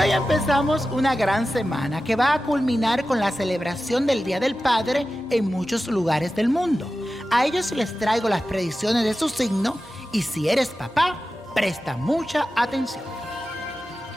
Hoy empezamos una gran semana que va a culminar con la celebración del Día del Padre en muchos lugares del mundo. A ellos les traigo las predicciones de su signo y si eres papá, presta mucha atención.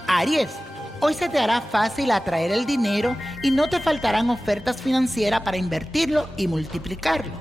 Aries, hoy se te hará fácil atraer el dinero y no te faltarán ofertas financieras para invertirlo y multiplicarlo.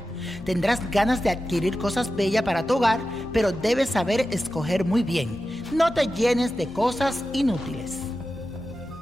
Tendrás ganas de adquirir cosas bellas para tu hogar, pero debes saber escoger muy bien. No te llenes de cosas inútiles.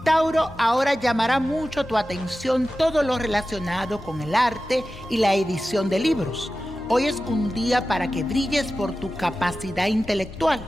Tauro, ahora llamará mucho tu atención todo lo relacionado con el arte y la edición de libros. Hoy es un día para que brilles por tu capacidad intelectual,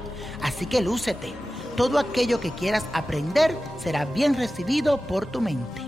así que lúcete. Todo aquello que quieras aprender será bien recibido por tu mente.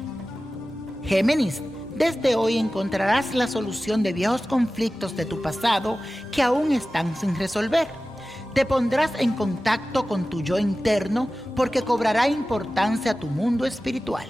Géminis, desde hoy encontrarás la solución de viejos conflictos de tu pasado que aún están sin resolver. Te pondrás en contacto con tu yo interno porque cobrará importancia a tu mundo espiritual.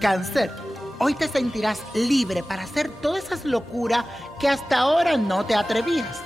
Cáncer, hoy te sentirás libre para hacer todas esas locuras que hasta ahora no te atrevías.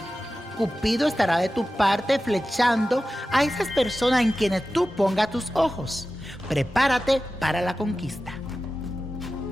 Cupido estará de tu parte flechando a esas personas en quienes tú pongas tus ojos. Prepárate para la conquista.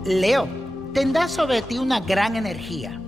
Leo, tendrás sobre ti una gran energía.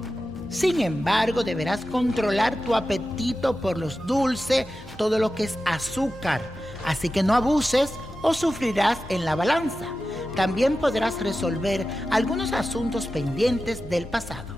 Sin embargo, deberás controlar tu apetito por los dulces, todo lo que es azúcar. Así que no abuses o sufrirás en la balanza. También podrás resolver algunos asuntos pendientes del pasado.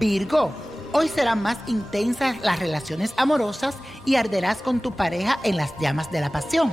Virgo, hoy serán más intensas las relaciones amorosas y arderás con tu pareja en las llamas de la pasión.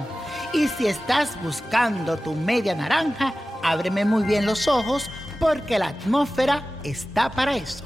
Y si estás buscando tu media naranja, ábreme muy bien los ojos porque la atmósfera está para eso.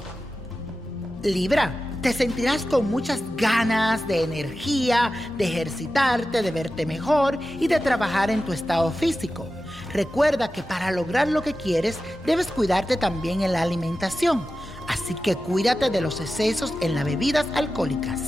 Libra, te sentirás con muchas ganas de energía, de ejercitarte, de verte mejor y de trabajar en tu estado físico. Recuerda que para lograr lo que quieres debes cuidarte también en la alimentación, así que cuídate de los excesos en las bebidas alcohólicas.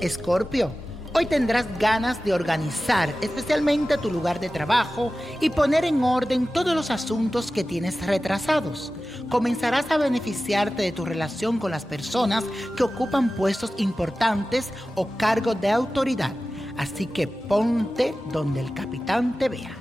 Escorpio, Hoy tendrás ganas de organizar especialmente tu lugar de trabajo y poner en orden todos los asuntos que tienes retrasados. Comenzarás a beneficiarte de tu relación con las personas que ocupan puestos importantes o cargos de autoridad. Así que ponte donde el capitán te vea.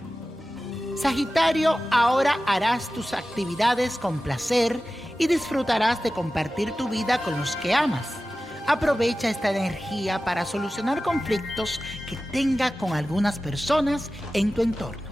Sagitario, ahora harás tus actividades con placer y disfrutarás de compartir tu vida con los que amas. Aprovecha esta energía para solucionar conflictos que tenga con algunas personas en tu entorno.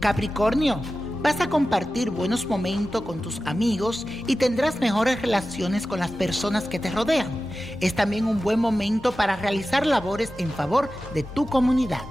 Capricornio, vas a compartir buenos momentos con tus amigos y tendrás mejores relaciones con las personas que te rodean. Es también un buen momento para realizar labores en favor de tu comunidad.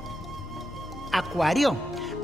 Acuario,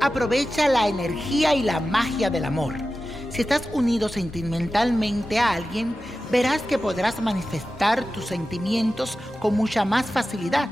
aprovecha la energía y la magia del amor. Si estás unido sentimentalmente a alguien, verás que podrás manifestar tus sentimientos con mucha más facilidad.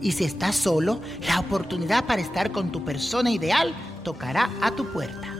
Y si estás solo, la oportunidad para estar con tu persona ideal tocará a tu puerta.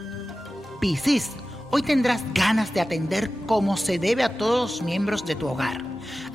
Piscis, hoy tendrás ganas de atender como se debe a todos los miembros de tu hogar.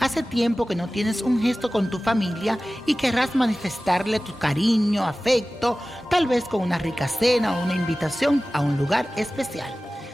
Hace tiempo que no tienes un gesto con tu familia y querrás manifestarle tu cariño, afecto, tal vez con una rica cena o una invitación a un lugar especial.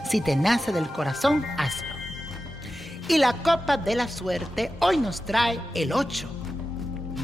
Si te nace del corazón, hazlo. Y la copa de la suerte hoy nos trae el 8.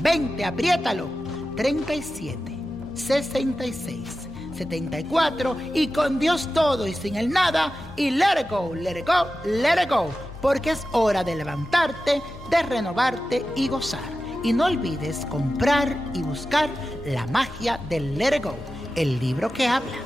20, apriétalo. 37, 66, 74 y con Dios todo y sin el nada y let it go, let it go, let it go. Porque es hora de levantarte, de renovarte y gozar. Y no olvides comprar y buscar la magia del Let It Go, el libro que habla.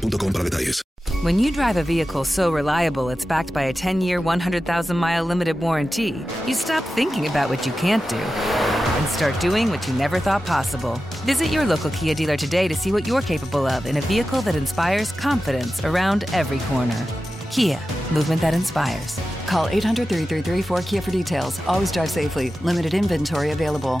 para detalles. When you drive a vehicle so reliable it's backed by a 10 year, 100,000 mile limited warranty, you stop thinking about what you can't do and start doing what you never thought possible. Visit your local Kia dealer today to see what you're capable of in a vehicle that inspires confidence around every corner. Kia, movement that inspires. Call 800 333 4KIA for details. Always drive safely. Limited inventory available.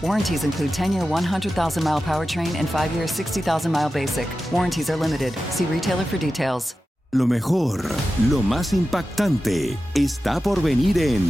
Warranties include 10 year 100,000 mile powertrain and 5 year 60,000 mile basic. Warranties are limited. See retailer for details. Lo mejor, lo más impactante, está por venir en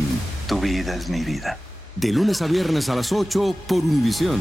Tu vida es mi vida. De lunes a viernes a las 8 por Univisión.